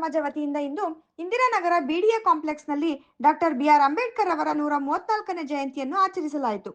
ಸಮಾಜ ವತಿಯಿಂದ ಇಂದು ಇಂದಿರಾನಗರ ಬಿಡಿಎ ಕಾಂಪ್ಲೆಕ್ಸ್ನಲ್ಲಿ ಡಾಕ್ಟರ್ ಬಿ ಆರ್ ಅಂಬೇಡ್ಕರ್ ಅವರ ನೂರ ಮೂವತ್ನಾಲ್ಕನೇ ಜಯಂತಿಯನ್ನು ಆಚರಿಸಲಾಯಿತು.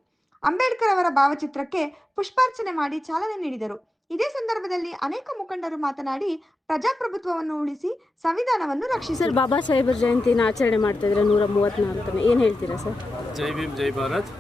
ಅಂಬೇಡ್ಕರ್ ಅವರ ಭಾವಚಿತ್ರಕ್ಕೆ ಪುಷ್ಪಾರ್ಚನೆ ಮಾಡಿ ಚಾಲನೆ ನೀಡಿದರು. ಇದೇ ಸಂದರ್ಭದಲ್ಲಿ ಅನೇಕ ಮುಖಂಡರು ಮಾತನಾಡಿ ಪ್ರಜಾಪ್ರಭುತ್ವವನ್ನು ಉಳಿಸಿ ಸಂವಿಧಾನವನ್ನು ರಕ್ಷಿಸಿ. ಬಾಬಾ ಸಾಹೇಬರ ಜಯಂತಿಯನ್ನು ಆಚರಣೆ ಮಾಡ್ತಾ ಇದ್ರೆ ನೂರ ಮೂವತ್ನಾಲ್ಕನೇ? ಏನು ಹೇಳ್ತೀರಾ ಸರ್? ಜೈ ಭೀಮ್ ಜೈ ಭಾರತ್.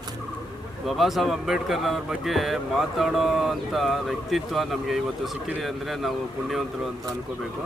ಬಾಬಾ ಸಾಹೇಬ್ ಅಂಬೇಡ್ಕರ್ ಅವ್ರ ಬಗ್ಗೆ ಮಾತಾಡೋ ಅಂಥ ವ್ಯಕ್ತಿತ್ವ ನಮಗೆ ಇವತ್ತು ಸಿಕ್ಕಿದೆ ಅಂದರೆ ನಾವು ಪುಣ್ಯವಂತರು ಅಂತ ಅನ್ಕೋಬೇಕು.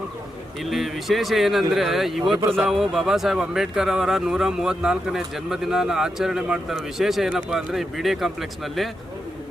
ಇಲ್ಲಿ ವಿಶೇಷ ಏನಂದರೆ ಇವತ್ತು ನಾವು ಬಾಬಾ ಸಾಹೇಬ್ ಅಂಬೇಡ್ಕರ್ ಅವರ ನೂರ ಮೂವತ್ತ್ನಾಲ್ಕನೇ ಜನ್ಮದಿನಾನ ಆಚರಣೆ ಮಾಡ್ತಾರೋ ವಿಶೇಷ ಏನಪ್ಪ ಅಂದರೆ ಈ ಬಿ ಡಿ ಕಾಂಪ್ಲೆಕ್ಸ್ನಲ್ಲಿ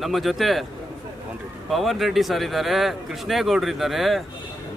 ನಮ್ಮ ಜೊತೆ ಪವನ್ ರೆಡ್ಡಿ ಸರ್ ಇದ್ದಾರೆ, ಕೃಷ್ಣೇಗೌಡರು ಇದ್ದಾರೆ,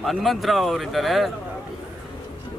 ಹನುಮಂತರಾವ್ ಅವರಿದ್ದಾರೆ,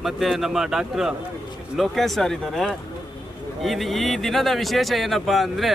ಮತ್ತು ನಮ್ಮ ಡಾಕ್ಟರ್ ಲೋಕೇಶ್ ಸರ್ ಇದ್ದಾರೆ. ಈ ಈ ದಿನದ ವಿಶೇಷ ಏನಪ್ಪ ಅಂದರೆ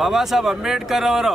ಬಾಬಾ ಸಾಹೇಬ್ ಅಂಬೇಡ್ಕರ್ ಅವರು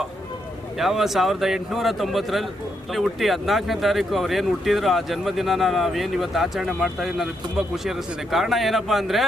ಯಾವ ಸಾವಿರದ ಎಂಟುನೂರ ತೊಂಬತ್ತರಲ್ಲಿ ಹುಟ್ಟಿ ಹದಿನಾಲ್ಕನೇ ತಾರೀಕು ಅವ್ರು ಏನು ಹುಟ್ಟಿದ್ರು, ಆ ಜನ್ಮದಿನನ ನಾವೇನು ಇವತ್ತು ಆಚರಣೆ ಮಾಡ್ತಾ ಇದ್ದೀವಿ ನನಗೆ ತುಂಬ ಖುಷಿ ಅನಿಸ್ತಿದೆ. ಕಾರಣ ಏನಪ್ಪ ಅಂದರೆ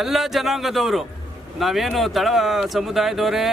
ಎಲ್ಲ ಜನಾಂಗದವರು, ನಾವೇನು ತಳ ಸಮುದಾಯದವರೇ,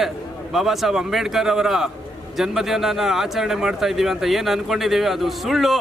ಬಾಬಾ ಸಾಹೇಬ್ ಅಂಬೇಡ್ಕರ್ ಅವರ ಜನ್ಮದಿನನ ಆಚರಣೆ ಮಾಡ್ತಾ ಇದ್ದೀವಿ ಅಂತ ಏನು ಅಂದ್ಕೊಂಡಿದ್ದೀವಿ ಅದು ಸುಳ್ಳು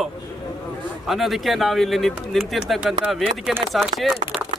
ಅನ್ನೋದಕ್ಕೆ ನಾವಿಲ್ಲಿ ನಿಂತ್ ನಿಂತಿರ್ತಕ್ಕಂಥ ವೇದಿಕೆನೇ ಸಾಕ್ಷಿ.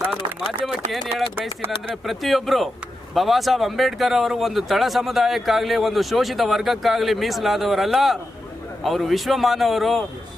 ನಾನು ಮಾಧ್ಯಮಕ್ಕೆ ಏನು ಹೇಳಕ್ಕೆ ಬಯಸ್ತೀನಿ ಅಂದರೆ ಪ್ರತಿಯೊಬ್ಬರು ಬಾಬಾ ಸಾಹೇಬ್ ಅಂಬೇಡ್ಕರ್ ಅವರು ಒಂದು ತಳ ಸಮುದಾಯಕ್ಕಾಗಲಿ ಒಂದು ಶೋಷಿತ ವರ್ಗಕ್ಕಾಗಲಿ ಮೀಸಲಾದವರಲ್ಲ. ಅವರು ವಿಶ್ವಮಾನವರು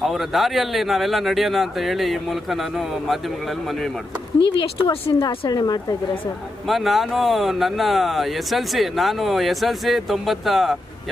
ಅವರ ದಾರಿಯಲ್ಲಿ ನಾವೆಲ್ಲ ನಡೆಯೋಣ ಅಂತ ಹೇಳಿ ಈ ಮೂಲಕ ನಾನು ಮಾಧ್ಯಮಗಳಲ್ಲಿ ಮನವಿ ಮಾಡ್ತೀನಿ. ನೀವು ಎಷ್ಟು ವರ್ಷದಿಂದ ಆಚರಣೆ ಮಾಡ್ತಾ ಇದ್ದೀರಾ ಸರ್? ಮ ನಾನು ನನ್ನ ಎಸ್ ಎಲ್ ಸಿ ನಾನು ಎಸ್ ಎಲ್ ಸಿ ತೊಂಬತ್ತ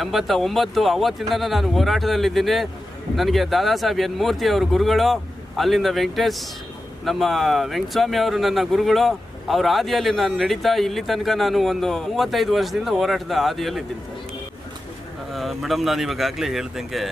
ಎಂಬತ್ತ ಒಂಬತ್ತು ಅವತ್ತಿಂದ ನಾನು ಹೋರಾಟದಲ್ಲಿದ್ದೀನಿ. ನನಗೆ ದಾದಾ ಸಾಹೇಬ್ ಎನ್ ಮೂರ್ತಿ ಅವರು ಗುರುಗಳು ಅಲ್ಲಿಂದ ವೆಂಕಟೇಶ್ ನಮ್ಮ ವೆಂಕಟಸ್ವಾಮಿ ಅವರು ನನ್ನ ಗುರುಗಳು, ಅವ್ರ ಹಾದಿಯಲ್ಲಿ ನಾನು ನಡೀತಾ ಇಲ್ಲಿ ತನಕ ನಾನು ಒಂದು ಮೂವತ್ತೈದು ವರ್ಷದಿಂದ ಹೋರಾಟದ ಹಾದಿಯಲ್ಲಿದ್ದೀನಿ ಸರ್ ಮೇಡಮ್ ನಾನು ಇವಾಗಲೇ ಹೇಳ್ದಂಗೆ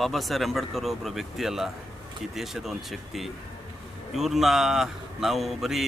ಬಾಬಾ ಸಾಹೇಬ್ ಅಂಬೇಡ್ಕರ್ ಒಬ್ಬರು ವ್ಯಕ್ತಿ ಅಲ್ಲ. ಈ ದೇಶದ ಒಂದು ಶಕ್ತಿ. ಇವ್ರನ್ನ ನಾವು ಬರೀ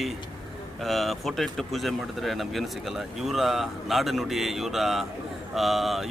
ಫೋಟೋ ಇಟ್ಟು ಪೂಜೆ ಮಾಡಿದ್ರೆ ನಮಗೇನು ಸಿಗಲ್ಲ. ಇವರ ನಾಡು ನುಡಿ ಇವರ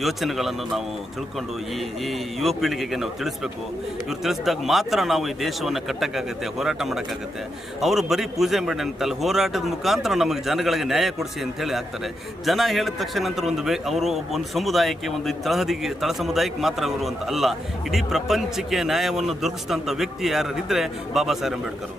ಯೋಚನೆಗಳನ್ನು ನಾವು ತಿಳ್ಕೊಂಡು ಈ ಈ ಯುವ ಪೀಳಿಗೆಗೆ ನಾವು ತಿಳಿಸ್ಬೇಕು. ಇವ್ರು ತಿಳಿಸಿದಾಗ ಮಾತ್ರ ನಾವು ಈ ದೇಶವನ್ನು ಕಟ್ಟೋಕ್ಕಾಗುತ್ತೆ ಹೋರಾಟ ಮಾಡೋಕ್ಕಾಗುತ್ತೆ. ಅವರು ಬರೀ ಪೂಜೆ ಮಾಡಿ ಅಂತಲ್ಲ ಹೋರಾಟದ ಮುಖಾಂತರ ನಮಗೆ ಜನಗಳಿಗೆ ನ್ಯಾಯ ಕೊಡಿಸಿ ಅಂತೇಳಿ ಆಗ್ತಾರೆ ಜನ ಹೇಳಿದ ತಕ್ಷಣ ನಂತರ ಒಂದು ವೇ ಅವರು ಒಂದು ಸಮುದಾಯಕ್ಕೆ ಒಂದು ತಳಹದಿಗೆ ತಳ ಸಮುದಾಯಕ್ಕೆ ಮಾತ್ರ ಅವರು ಅಂತ ಅಲ್ಲ. ಇಡೀ ಪ್ರಪಂಚಕ್ಕೆ ನ್ಯಾಯವನ್ನು ದೊರಕಿಸಿದಂಥ ವ್ಯಕ್ತಿ ಯಾರಿದ್ರೆ ಬಾಬಾ ಸಾಹೇಬ್ ಅಂಬೇಡ್ಕರ್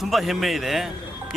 ತುಂಬ ಹೆಮ್ಮೆ ಇದೆ.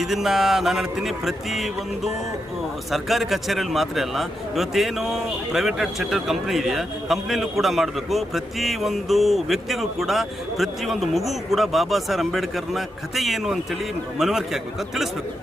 ಇದನ್ನು ನಾನು ಹೇಳ್ತೀನಿ ಪ್ರತಿ ಒಂದು ಸರ್ಕಾರಿ ಕಚೇರಿಯಲ್ಲಿ ಮಾತ್ರ ಅಲ್ಲ, ಇವತ್ತೇನು ಪ್ರೈವೇಟೆಡ್ ಸೆಕ್ಟರ್ ಕಂಪ್ನಿ ಇದೆಯಾ ಕಂಪ್ನಿಲೂ ಕೂಡ ಮಾಡಬೇಕು. ಪ್ರತಿ ಒಂದು ವ್ಯಕ್ತಿಗೂ ಕೂಡ ಪ್ರತಿಯೊಂದು ಮಗುವು ಕೂಡ ಬಾಬಾ ಸಾಹೇಬ್ ಅಂಬೇಡ್ಕರ್ನ ಕಥೆ ಏನು ಅಂತೇಳಿ ಮನವರಿಕೆ ಆಗಬೇಕು ಅದು ತಿಳಿಸ್ಬೇಕು.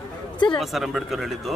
ಬಾಬಾ ಸಾಹೇಬ್ ಅಂಬೇಡ್ಕರ್ ಹೇಳಿದ್ದು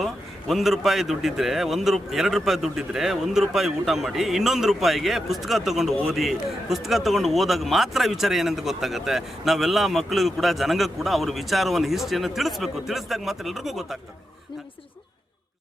ಒಂದು ರೂಪಾಯಿ ದುಡ್ಡಿದ್ರೆ ಒಂದು ರೂಪಾಯಿ ಎರಡು ರೂಪಾಯಿ ದುಡ್ಡಿದ್ರೆ ಒಂದು ರೂಪಾಯಿ ಊಟ ಮಾಡಿ ಇನ್ನೊಂದು ರೂಪಾಯಿಗೆ ಪುಸ್ತಕ ತಗೊಂಡು ಓದಿ ಪುಸ್ತಕ ತಗೊಂಡು ಓದಾಗ ಮಾತ್ರ ವಿಚಾರ ಏನಂತ ಗೊತ್ತಾಗುತ್ತೆ? ನಾವೆಲ್ಲ ಮಕ್ಕಳಿಗೂ ಕೂಡ ಜನಾಂಗ ಕೂಡ ಅವ್ರ ವಿಚಾರವನ್ನು ಹಿಸ್ಟ್ರಿಯನ್ನು ತಿಳಿಸ್ಬೇಕು. ತಿಳಿಸಿದಾಗ ಮಾತ್ರ ಎಲ್ರಿಗೂ ಗೊತ್ತಾಗ್ತದೆ.